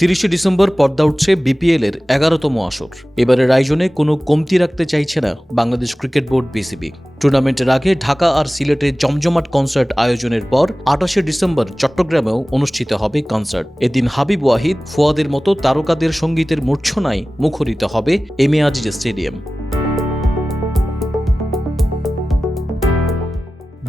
তিরিশে ডিসেম্বর পর্দা উঠছে বিপিএল এর এগারোতম আসর। এবারের আয়োজনে কোনো কমতি রাখতে চাইছে না বাংলাদেশ ক্রিকেট বোর্ড বিসিবি। টুর্নামেন্টের আগে ঢাকা আর সিলেটে জমজমাট কনসার্ট আয়োজনের পর আঠাশে ডিসেম্বর চট্টগ্রামেও অনুষ্ঠিত হবে কনসার্ট। এদিন হাবিব ওয়াহিদ, ফুয়াদের মতো তারকাদের সঙ্গীতের মূর্ছনায় মুখরিত হবে M A Aziz stadium.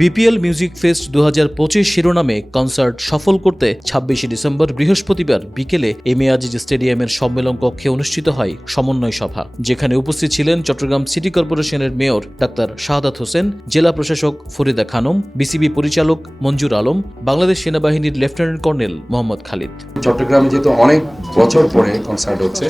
BPL music fest দুহাজার পঁচিশ শিরোনামে কনসার্ট সফল করতে ছাব্বিশে ডিসেম্বর বৃহস্পতিবার বিকেলে এম আজিজ স্টেডিয়ামের সম্মেলন কক্ষে অনুষ্ঠিত হয় সমন্বয় সভা, যেখানে উপস্থিত ছিলেন চট্টগ্রাম সিটি কর্পোরেশনের মেয়র ডাক্তার শাহাদাত হোসেন, জেলা প্রশাসক ফরিদা খানম, বিসিবি পরিচালক মঞ্জুর আলম, বাংলাদেশ সেনাবাহিনীর লেফটেন্যান্ট কর্নেল মোহাম্মদ খালিদ। চট্টগ্রামে যেহেতু অনেক বছর পরে কনসার্ট হচ্ছে,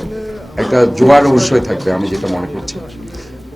একটা জোয়ার অবশ্যই থাকবে আমি যেটা মনে করছি।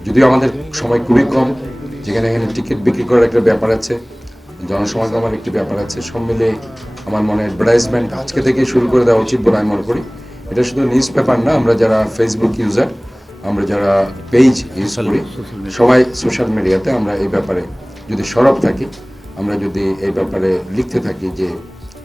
যদিও আমাদের সময় খুবই কম যেখানে এখানে টিকিট বিক্রি করার একটা ব্যাপার আছে, জনসমাগমের একটি ব্যাপার আছে। সব মিলে আমার মনে অ্যাডভার্টাইজমেন্ট আজকে থেকে শুরু করে দেওয়া উচিত বলে আমি মনে করি। এটা শুধু নিউজ পেপার না, আমরা যারা ফেসবুক ইউজার আমরা যারা পেজ ইউজ করি, সবাই সোশ্যাল মিডিয়াতে আমরা এই ব্যাপারে যদি সরব থাকি, আমরা যদি এই ব্যাপারে লিখতে থাকি যে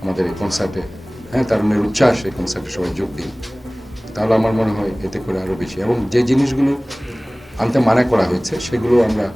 আমাদের এই কনসার্টে হ্যাঁ তার তারুণের উচ্ছ্বাস এই কনসার্টে সবাই যোগ দিন। তাহলে আমার মনে হয় এতে করে আরও বেশি। এবং যে জিনিসগুলো আনতে মানা করা হয়েছে, সেগুলো আমরা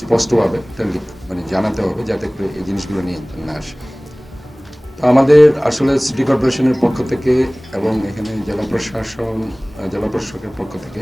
স্পষ্টভাবে মানে জানাতে হবে যাতে করে এই জিনিসগুলো নিয়ে না আসে। তো আমাদের আসলে সিটি কর্পোরেশনের পক্ষ থেকে এবং এখানে জেলা প্রশাসন জেলা প্রশাসকের পক্ষ থেকে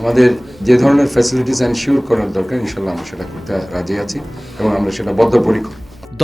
আমাদের যে ধরনের ফ্যাসিলিটিস এনশিওর করার দরকার ইনশাল্লাহ আমরা সেটা করতে রাজি আছি এবং আমরা সেটা বদ্ধপরিকর।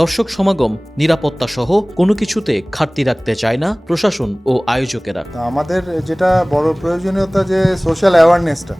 দর্শক সমাগম নিরাপত্তা সহ কোনো কিছুতে ঘাটতি রাখতে চায় না প্রশাসন ও আয়োজকেরা। আমাদের যেটা বড় প্রয়োজনীয়তা যে সোশ্যাল অ্যাওয়ারনেসটা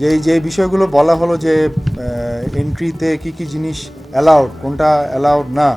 যে যে বিষয়গুলো বলা হলো যে এন্ট্রিতে কি কি জিনিস অ্যালাউড কোনটা অ্যালাউড না,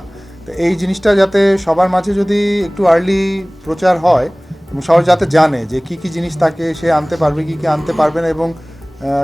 তো এই জিনিসটা যাতে সবার মাঝে যদি একটু আর্লি প্রচার হয়, এবং সবাই যাতে জানে যে কি কি জিনিস তাকে সে আনতে পারবে, কি কি আনতে পারবে না, এবং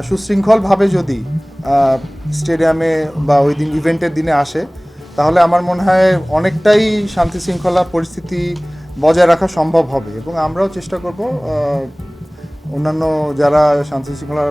সুশৃঙ্খলভাবে যদি স্টেডিয়ামে বা ওই দিন ইভেন্টের দিনে আসে, তাহলে আমার মনে হয় অনেকটাই শান্তি শৃঙ্খলা পরিস্থিতি বজায় রাখা সম্ভব হবে, এবং আমরাও চেষ্টা করব অন্যান্য যারা শান্তি শৃঙ্খলা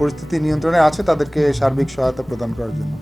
পরিস্থিতি নিয়ন্ত্রণে আছে, তাদেরকে সার্বিক সহায়তা প্রদান করার জন্য।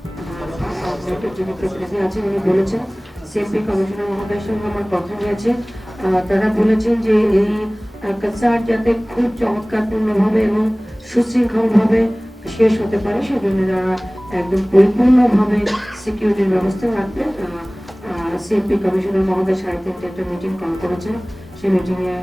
সিএমপি কমিশনার মহোদয়ের সঙ্গে আমার তারা বলেছেন যে এই কনসার্ট যাতে খুব চমৎকারপূর্ণভাবে এবং সুশৃঙ্খলভাবে শেষ হতে পারে, সেজন্য তারা একদম পরিপূর্ণভাবে সিকিউরিটির ব্যবস্থা রাখবেন সিএমপি কমিশনার মহোদয় সাড়ে তিনটে একটা মিটিং কল করেছেন। সেই মিটিংয়ে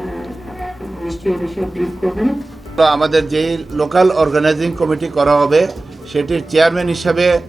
আমাদের যেই লোকাল অর্গানাইজিং কমিটি করা হবে, সেটির চেয়ারম্যান হিসাবে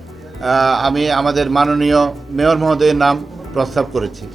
আমি আমাদের মাননীয় মেয়র মহোদয়ের নাম প্রস্তাব করেছি।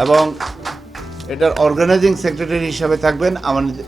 এবং এটার অর্গানাইজিং সেক্রেটারি হিসাবে থাকবেন,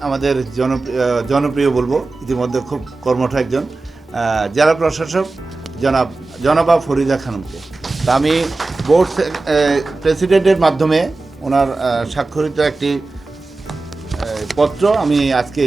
আমাদের- জনপ্রিয় বলব, ইতিমধ্যে খুব কর্মঠ একজন জেলা প্রশাসক জনাব, জনাবা ফরিদা খানমকে। তা আমি বোর্ড প্রেসিডেন্টের মাধ্যমে ওনার স্বাক্ষরিত একটি পত্র আমি আজকে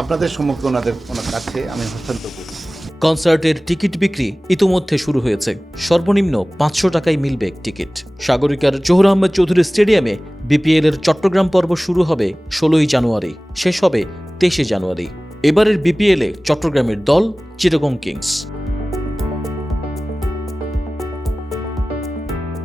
আপনাদের সম্মুখে ওনাদের, ওনার কাছে আমি হস্তান্তর করছি। কনসার্টের টিকিট বিক্রি ইতোমধ্যে শুরু হয়েছে। সর্বনিম্ন পাঁচশো টাকায় মিলবে টিকিট। সাগরিকার জহুর আহমেদ চৌধুরী স্টেডিয়ামে বিপিএল এর চট্টগ্রাম পর্ব শুরু হবে ষোলোই জানুয়ারি, শেষ হবে তেইশে জানুয়ারি। এবারের বিপিএল এ চট্টগ্রামের দল Chittagong kings.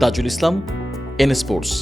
Tajul Islam, N sports.